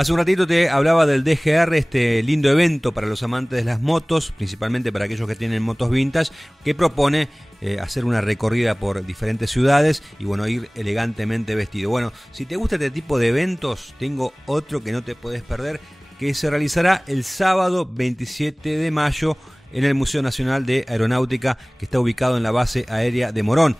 Hace un ratito te hablaba del DGR, este lindo evento para los amantes de las motos, principalmente para aquellos que tienen motos vintage, que propone eh, hacer una recorrida por diferentes ciudades y bueno, ir elegantemente vestido. Bueno, si te gusta este tipo de eventos, tengo otro que no te puedes perder, que se realizará el sábado 27 de mayo en el Museo Nacional de Aeronáutica, que está ubicado en la base aérea de Morón,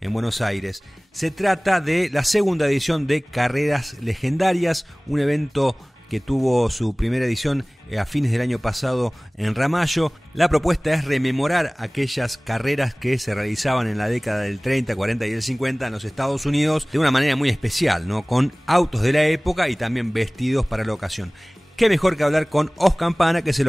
en Buenos Aires. Se trata de la segunda edición de Carreras Legendarias, un evento que tuvo su primera edición eh, a fines del año pasado en Ramallo. La propuesta es rememorar aquellas carreras que se realizaban en la década del 30, 40 y el 50 en los Estados Unidos de una manera muy especial, ¿no? con autos de la época y también vestidos para la ocasión. Qué mejor que hablar con Os Campana, que es el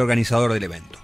organizador del evento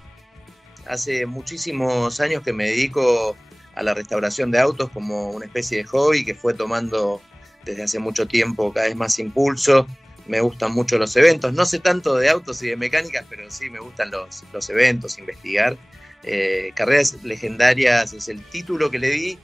hace muchísimos años que me dedico a la restauración de autos como una especie de hobby que fue tomando desde hace mucho tiempo cada vez más impulso. Me gustan mucho los eventos, no sé tanto de autos y de mecánicas, pero sí me gustan los, los eventos, investigar. Eh, Carreras Legendarias es el título que le di.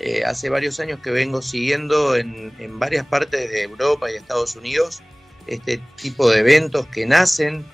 Eh, hace varios años que vengo siguiendo en, en varias partes de Europa y Estados Unidos este tipo de eventos que nacen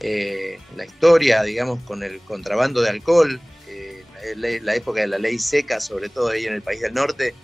eh, la historia, digamos, con el contrabando de alcohol, eh, la, época de la ley seca, sobre todo ahí en el país del norte,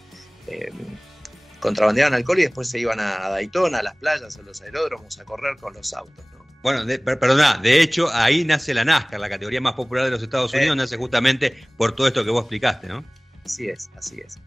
contrabandeaban alcohol y después se iban a, Daytona, a las playas, a los aeródromos, a correr con los autos. Bueno, de, perdona, de hecho ahí nace la NASCAR, la categoría más popular de los Estados Unidos, nace justamente por todo esto que vos explicaste, ¿no? Así es, así es.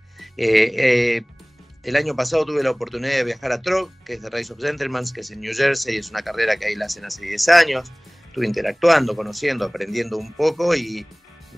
El año pasado tuve la oportunidad de viajar a Trog, que es de Race of Gentlemen, que es en New Jersey, es una carrera que ahí la hacen hace 10 años. Estuve interactuando, conociendo, aprendiendo un poco y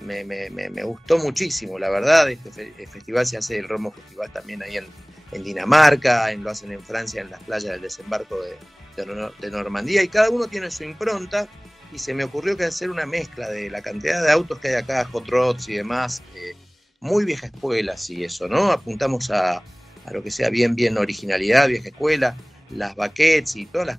me, gustó muchísimo, la verdad. Este festival se hace el Romo Festival también ahí en, Dinamarca, en, lo hacen en Francia, en las playas del desembarco de, Normandía, y cada uno tiene su impronta. Y se me ocurrió que hacer una mezcla de la cantidad de autos que hay acá, hot rods y demás, eh, muy vieja escuela, y eso, ¿no? Apuntamos a a lo que sea bien, bien originalidad, vieja escuela, las baquets y todas las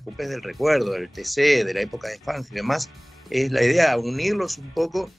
cupés del recuerdo, del TC, de la época de fans y demás, es la idea unirlos un poco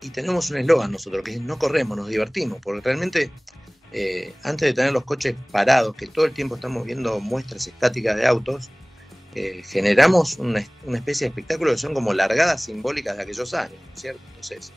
y tenemos un eslogan nosotros, que es no corremos, nos divertimos, porque realmente eh, antes de tener los coches parados, que todo el tiempo estamos viendo muestras estáticas de autos, eh, generamos una, especie de espectáculo que son como largadas simbólicas de aquellos años, ¿cierto? Entonces,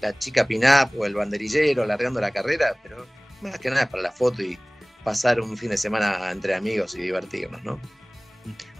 la chica pin-up o el banderillero largando la carrera, pero más que nada para la foto y pasar un fin de semana entre amigos y divertirnos, ¿no?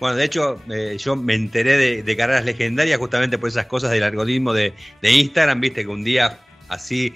Bueno, de hecho, eh, yo me enteré de, carreras legendarias justamente por esas cosas del algoritmo de, Instagram, viste, que un día así,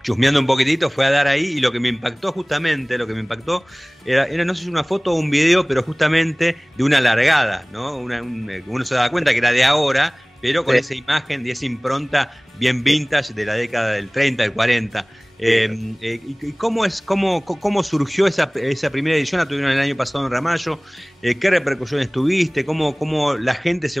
chusmeando un poquitito, fue a dar ahí y lo que me impactó justamente, lo que me impactó, era, no sé si una foto o un video, pero justamente de una largada, ¿no? uno se da cuenta que era de ahora, pero con esa imagen y esa impronta bien vintage de la década del 30, del 40. Em, eh, ¿Y cómo, es, cómo, cómo surgió esa, esa primera edición? La tuvieron el año pasado en Ramallo. Eh, ¿Qué repercusiones tuviste? ¿Cómo, ¿Cómo la gente se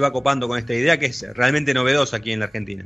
va copando con esta idea que es realmente novedosa aquí en la Argentina?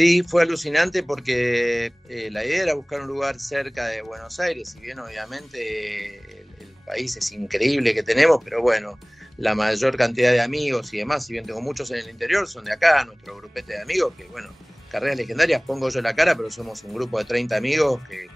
Sí, fue alucinante porque eh, la idea era buscar un lugar cerca de Buenos Aires, si bien obviamente el, país es increíble que tenemos, pero bueno, la mayor cantidad de amigos y demás, si bien tengo muchos en el interior, son de acá, nuestro grupete de amigos, que bueno, carreras legendarias pongo yo la cara, pero somos un grupo de 30 amigos que,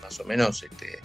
más o menos este,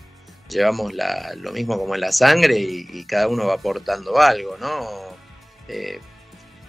llevamos lo mismo como en la sangre y, cada uno va aportando algo, ¿no? Eh,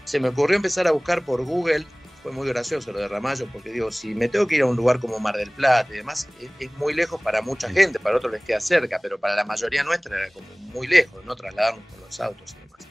se me ocurrió empezar a buscar por Google, fue muy gracioso lo de Ramallo, porque digo, si me tengo que ir a un lugar como Mar del Plata y demás, es, muy lejos para mucha gente, para otros les queda cerca, pero para la mayoría nuestra era como muy lejos, ¿no? Trasladarnos con los autos y demás.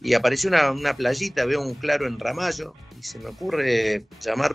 Y apareció una, una playita, veo un claro en Ramallo, y se me ocurre llamar,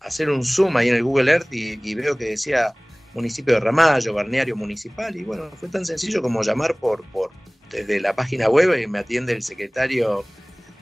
hacer un zoom ahí en el Google Earth y, veo que decía municipio de Ramallo, balneario municipal, y bueno, fue tan sencillo como llamar por, por desde la página web y me atiende el secretario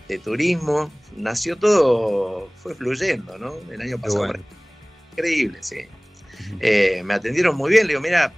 de turismo, nació todo, fue fluyendo, ¿no? El año pasado. Increíble, sí. Eh, me atendieron muy bien, le digo, mira,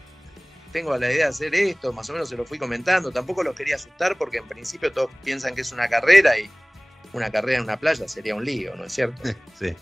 tengo la idea de hacer esto, más o menos se lo fui comentando, tampoco los quería asustar porque en principio todos piensan que es una carrera y una carrera en una playa sería un lío, ¿no es cierto? Sí.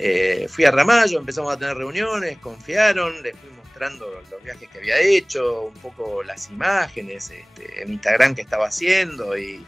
Eh, fui a Ramallo, empezamos a tener reuniones, confiaron, les fui mostrando los viajes que había hecho, un poco las imágenes, este, en Instagram que estaba haciendo y,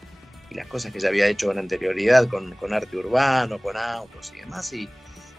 las cosas que ya había hecho con anterioridad con, arte urbano, con autos y demás. Y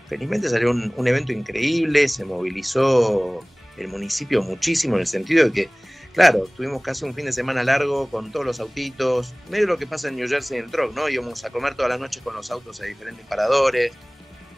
felizmente salió un, evento increíble, se movilizó el municipio muchísimo en el sentido de que claro, tuvimos casi un fin de semana largo con todos los autitos, medio lo que pasa en New Jersey en el truck, ¿no? Íbamos a comer toda la noche con los autos a diferentes paradores,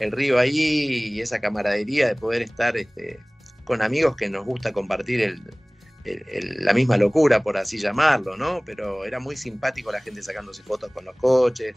el río ahí y esa camaradería de poder estar este, con amigos que nos gusta compartir el, la misma locura, por así llamarlo, ¿no? Pero era muy simpático la gente sacándose fotos con los coches,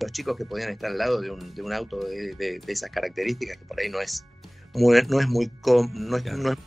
los chicos que podían estar al lado de un, de un auto de, esas características que por ahí no es muy, no es muy no, es,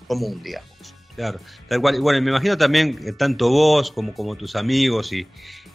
común, digamos. Claro, tal cual. Bueno, me imagino también que tanto vos como, como tus amigos y,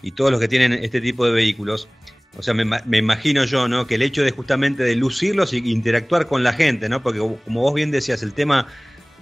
y todos los que tienen este tipo de vehículos, o sea, me, me, imagino yo, ¿no? Que el hecho de justamente de lucirlos y interactuar con la gente, ¿no? Porque como vos bien decías, el tema,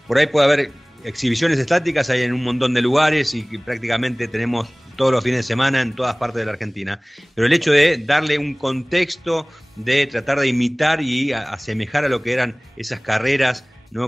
por ahí puede haber exhibiciones estáticas, hay en un montón de lugares y prácticamente tenemos todos los fines de semana en todas partes de la Argentina. Pero el hecho de darle un contexto, de tratar de imitar y asemejar a lo que eran esas carreras.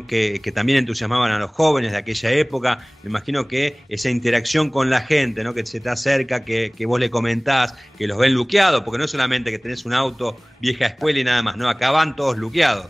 Que, también entusiasmaban a los jóvenes de aquella época. Me imagino que esa interacción con la gente, que se te acerca, que, vos le comentás, que los ven luqueados, porque no es solamente que tenés un auto vieja escuela y nada más, no, acá van todos luqueados.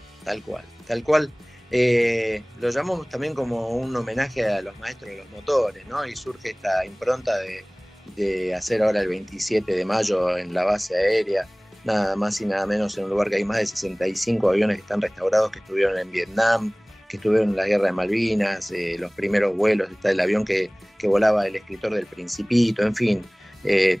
Tal cual, tal cual. Eh, lo llamamos también como un homenaje a los maestros de los motores, ¿no? Y surge esta impronta de, hacer ahora el 27 de mayo en la base aérea nada más y nada menos en un lugar que hay más de 65 aviones que están restaurados, que estuvieron en Vietnam, que estuvieron en la guerra de Malvinas, eh, los primeros vuelos, está el avión que, volaba el escritor del Principito, en fin. Eh,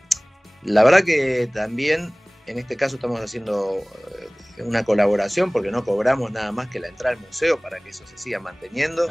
la verdad que también en este caso estamos haciendo eh, una colaboración porque no cobramos nada más que la entrada al museo para que eso se siga manteniendo.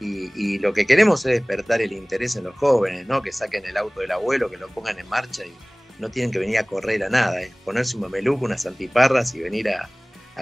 Y, y, lo que queremos es despertar el interés en los jóvenes, ¿no? que saquen el auto del abuelo, que lo pongan en marcha y, no tienen que venir a correr a nada, es ponerse un mameluco, unas antiparras y venir a,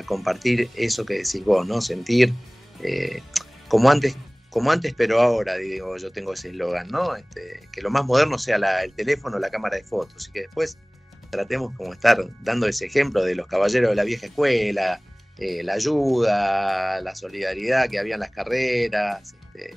compartir eso que decís vos, ¿no? Sentir eh, como antes, como antes, pero ahora, digo, yo tengo ese eslogan, ¿no? Este, que lo más moderno sea el teléfono, la cámara de fotos, y que después tratemos como estar dando ese ejemplo de los caballeros de la vieja escuela, eh, la ayuda, la solidaridad que había en las carreras, este,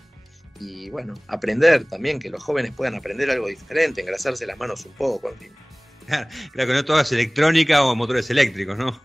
y bueno, aprender también, que los jóvenes puedan aprender algo diferente, engrasarse las manos un poco, en fin. Claro, que no todas electrónica o motores eléctricos, ¿no?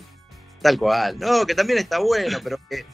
Tal cual. No, que también está bueno, pero que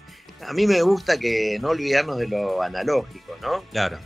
a mí me gusta que no olvidarnos de lo analógico, ¿no? Claro.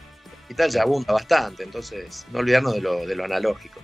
Y tal ya abunda bastante, entonces no olvidarnos de lo, de lo analógico.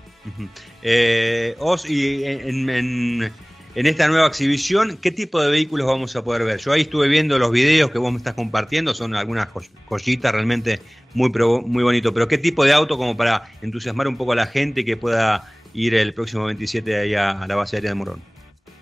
Eh, Os, y en, en, esta nueva exhibición, ¿qué tipo de vehículos vamos a poder ver? Yo ahí estuve viendo los videos que vos me estás compartiendo, son algunas joyitas realmente muy, muy bonito, pero ¿qué tipo de auto como para entusiasmar un poco a la gente que pueda ir el próximo 27 ahí a, la base aérea de Morón?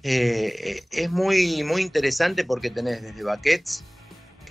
Eh, es muy, muy interesante porque tenés desde baquets,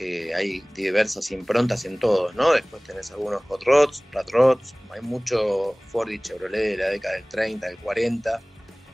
que hay diversas improntas en todos, ¿no? Después tenés algunos hot rods, rat rods, hay mucho Ford y Chevrolet de la década del 30, del 40,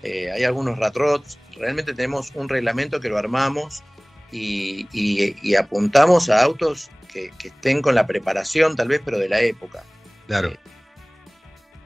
eh, hay algunos rat rods, realmente tenemos un reglamento que lo armamos y, apuntamos a autos que, estén con la preparación tal vez, pero de la época. Claro. Eh,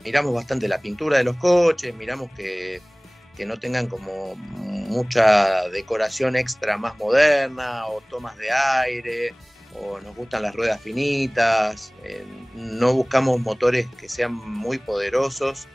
miramos bastante la pintura de los coches, miramos que, no tengan como mucha decoración extra más moderna o tomas de aire o nos gustan las ruedas finitas, eh, no buscamos motores que sean muy poderosos,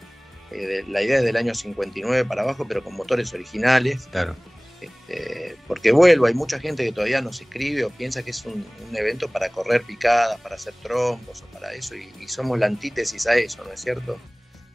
eh, la idea es del año 59 para abajo, pero con motores originales. Claro. Este, porque vuelvo, hay mucha gente que todavía nos escribe o piensa que es un, evento para correr picadas, para hacer trompos o para eso, y, somos la antítesis a eso, ¿no es cierto?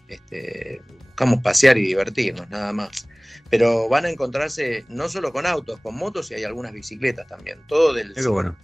Este, buscamos pasear y divertirnos, nada más. Pero van a encontrarse no solo con autos, con motos y hay algunas bicicletas también, todo del... Es bueno.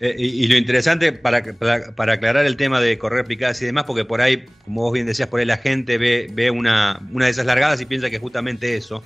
Eh, y, lo interesante para, para, aclarar el tema de correr picadas y demás, porque por ahí, como vos bien decías, por ahí la gente ve, ve una, una de esas largadas y piensa que justamente eso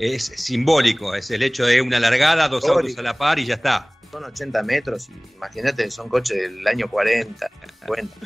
es simbólico, es el hecho de una largada, dos autos a la par y ya está. Son 80 metros y imagínate, son coches del año 40, 50.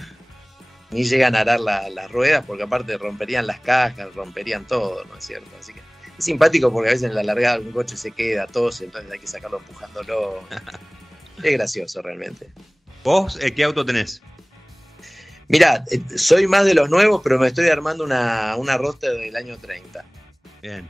Ni llegan a arar las ruedas porque aparte romperían las cajas, romperían todo, ¿no es cierto? Así que es simpático porque a veces en la largada un coche se queda, tose, entonces hay que sacarlo empujándolo. es gracioso realmente. ¿Vos eh, qué auto tenés? Mirá, eh, soy más de los nuevos, pero me estoy armando una, una roster del año 30. Bien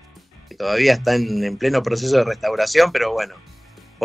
todavía está en, pleno proceso de restauración, pero bueno,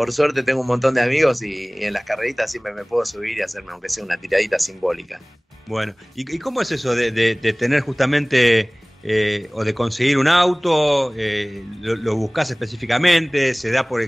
por suerte tengo un montón de amigos y, en las carreritas siempre me puedo subir y hacerme, aunque sea una tiradita simbólica. Bueno, ¿y, cómo es eso de, tener justamente eh, o de conseguir un auto, eh, lo, buscas específicamente, se da por,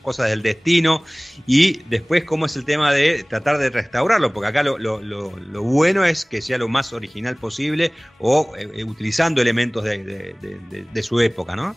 cosas del destino, y después cómo es el tema de tratar de restaurarlo, porque acá lo, bueno es que sea lo más original posible o eh, utilizando elementos de, su época, ¿no?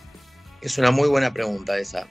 Es una muy buena pregunta esa.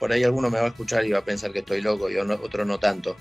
Por ahí alguno me va a escuchar y va a pensar que estoy loco y otro no tanto.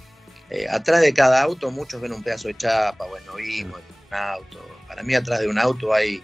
atrás de cada auto muchos ven un pedazo de chapa, bueno, vimos un auto, para mí atrás de un auto hay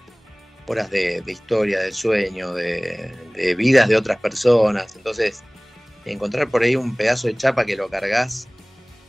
horas de, historia, de sueño, de, vidas de otras personas. Entonces, encontrar por ahí un pedazo de chapa que lo cargas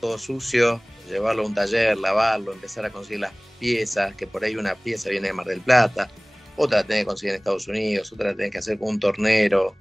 todo sucio, llevarlo a un taller, lavarlo, empezar a conseguir las piezas, que por ahí una pieza viene de Mar del Plata, otra la tenés que conseguir en Estados Unidos, otra la tenés que hacer con un tornero.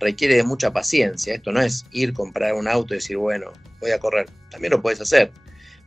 Requiere de mucha paciencia. Esto no es ir, comprar un auto y decir, bueno, voy a correr. También lo puedes hacer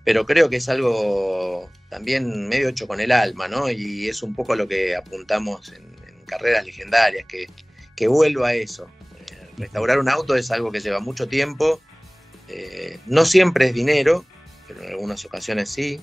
pero creo que es algo también medio hecho con el alma, ¿no? Y es un poco lo que apuntamos en, carreras legendarias, que, que vuelva a eso. Eh, restaurar un auto es algo que lleva mucho tiempo, eh, no siempre es dinero, pero en algunas ocasiones sí,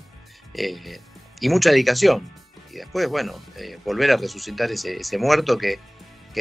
eh, y mucha dedicación. Y después, bueno, volver a resucitar ese, muerto que,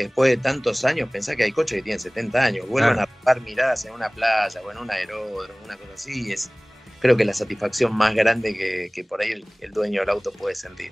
después de tantos años, pensá que hay coches que tienen 70 años, vuelvan a dar miradas en una playa o en un aeródromo, una cosa así, es, creo que la satisfacción más grande que, por ahí el, dueño del auto puede sentir.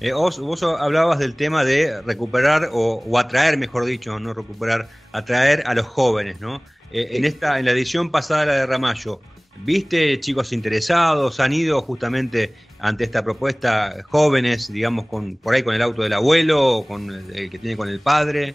Eh, vos, hablabas del tema de recuperar o, atraer, mejor dicho, no recuperar, atraer a los jóvenes, ¿no? Eh, en esta, en la edición pasada la de Ramallo, ¿viste chicos interesados? ¿Han ido justamente ante esta propuesta jóvenes, digamos, con por ahí con el auto del abuelo o con el, que tiene con el padre?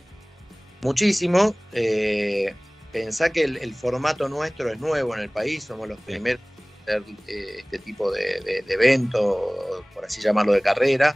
Muchísimo. Eh, pensá que el, formato nuestro es nuevo en el país, somos los primeros en hacer eh, este tipo de, evento, por así llamarlo, de carrera,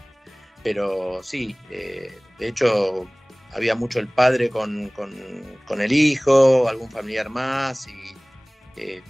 pero sí, eh, de hecho había mucho el padre con, el hijo, algún familiar más, y eh,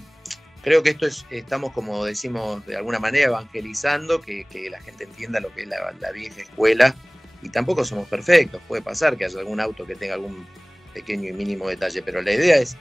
creo que esto es, estamos, como decimos de alguna manera, evangelizando, que, la gente entienda lo que es la, vieja escuela, y tampoco somos perfectos, puede pasar que haya algún auto que tenga algún pequeño y mínimo detalle, pero la idea es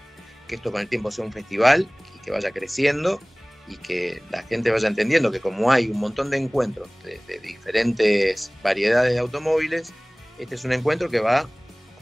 que esto con el tiempo sea un festival y que vaya creciendo y que la gente vaya entendiendo que como hay un montón de encuentros de, diferentes variedades de automóviles, este es un encuentro que va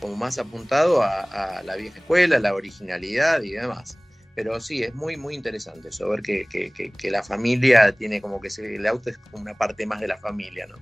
como más apuntado a, la vieja escuela, la originalidad y demás. Pero sí, es muy, muy interesante eso, ver que, la familia tiene como que el auto es como una parte más de la familia, ¿no?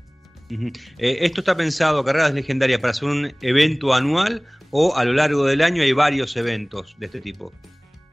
Eh, ¿Esto está pensado, Carreras Legendarias, para hacer un evento anual o a lo largo del año hay varios eventos de este tipo?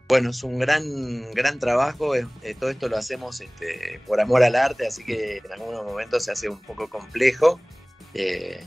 Bueno, es un gran, gran trabajo. Eh, todo esto lo hacemos este, por amor al arte, así que en algunos momentos se hace un poco complejo. Eh,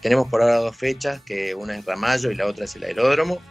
tenemos por ahora dos fechas, que una es Ramallo y la otra es el aeródromo.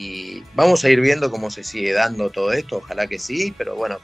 Y vamos a ir viendo cómo se sigue dando todo esto, ojalá que sí, pero bueno,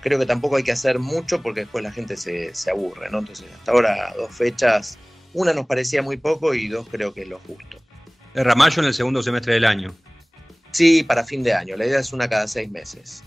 creo que tampoco hay que hacer mucho porque después la gente se, aburre, ¿no? Entonces, hasta ahora dos fechas, una nos parecía muy poco y dos creo que es lo justo. ¿Es Ramallo en el segundo semestre del año? Sí, para fin de año. La idea es una cada seis meses.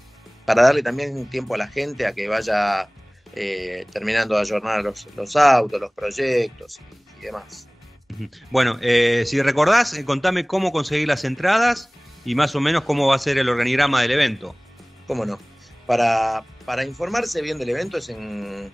Para darle también tiempo a la gente a que vaya eh, terminando de ayornar los, los, autos, los proyectos y, demás. Bueno, eh, si recordás, eh, contame cómo conseguir las entradas y más o menos cómo va a ser el organigrama del evento. ¿Cómo no? Para, para informarse bien del evento es en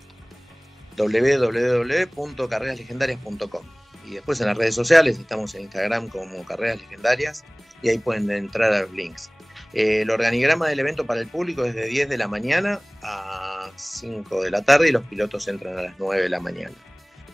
www.carreraslegendarias.com. Y después en las redes sociales, estamos en Instagram como Carreras Legendarias y ahí pueden entrar a los links. Eh, el organigrama del evento para el público es de 10 de la mañana a 5 de la tarde y los pilotos entran a las 9 de la mañana.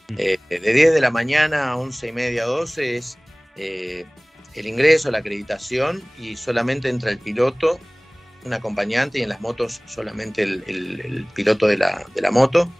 Mm. Eh, de 10 de la mañana a 11 y media, 12 es eh, el ingreso, la acreditación y solamente entra el piloto un acompañante y en las motos solamente el, piloto de la, moto.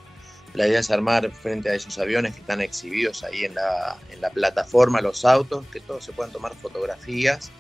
La idea es armar frente a esos aviones que están exhibidos ahí en la, plataforma, los autos, que todos se puedan tomar fotografías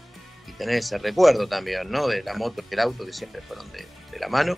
y tener ese recuerdo también, ¿no? De la moto y el auto que siempre fueron de, la mano.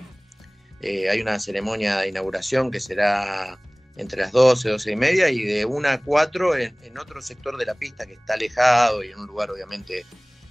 Eh, hay una ceremonia de inauguración que será entre las 12, 12 y media y de 1 a 4 en, otro sector de la pista que está alejado y en un lugar obviamente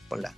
con las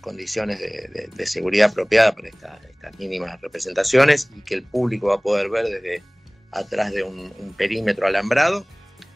condiciones de, seguridad apropiada para estas mínimas representaciones y que el público va a poder ver desde atrás de un, perímetro alambrado.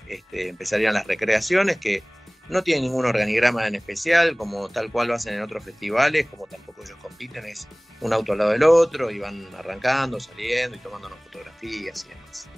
Este, empezarían las recreaciones que no tiene ningún organigrama en especial, como tal cual lo hacen en otros festivales, como tampoco ellos compiten, es un auto al lado del otro y van arrancando, saliendo y tomándonos fotografías y demás.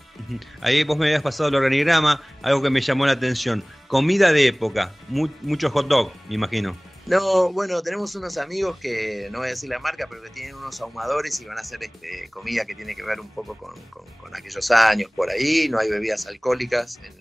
Ahí vos me habías pasado el organigrama, algo que me llamó la atención. Comida de época, mucho hot dog, me imagino. No, bueno, tenemos unos amigos que, no voy a decir la marca, pero que tienen unos ahumadores y van a hacer este, comida que tiene que ver un poco con, con aquellos años por ahí. No hay bebidas alcohólicas en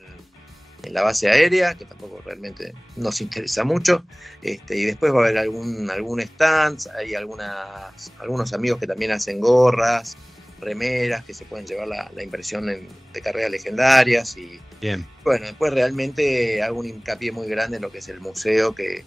en la base aérea, que tampoco realmente nos interesa mucho. Este, y después va a haber algún, algún stand, hay algunas, algunos amigos que también hacen gorras, remeras, que se pueden llevar la, impresión de carreras legendarias. Y Bien. bueno, después realmente hago un hincapié muy grande en lo que es el museo, que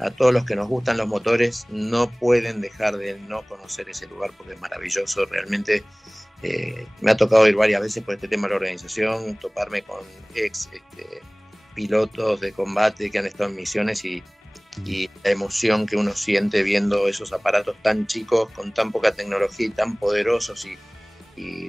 a todos los que nos gustan los motores no pueden dejar de no conocer ese lugar porque es maravilloso, realmente eh, me ha tocado ir varias veces por este tema de la organización, toparme con ex este, pilotos de combate que han estado en misiones y, la emoción que uno siente viendo esos aparatos tan chicos, con tan poca tecnología y tan poderosos y,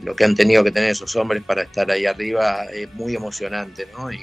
lo que han tenido que tener esos hombres para estar ahí arriba es muy emocionante, ¿no? Y,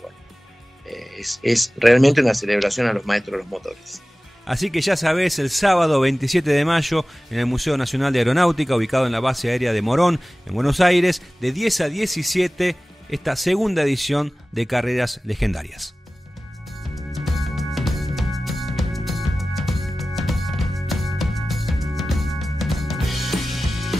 bueno, eh, es, es realmente una celebración a los maestros de los motores. Así que ya sabes, el sábado 27 de mayo en el Museo Nacional de Aeronáutica, ubicado en la base aérea de Morón, en Buenos Aires, de 10 a 17, esta segunda edición de Carreras Legendarias.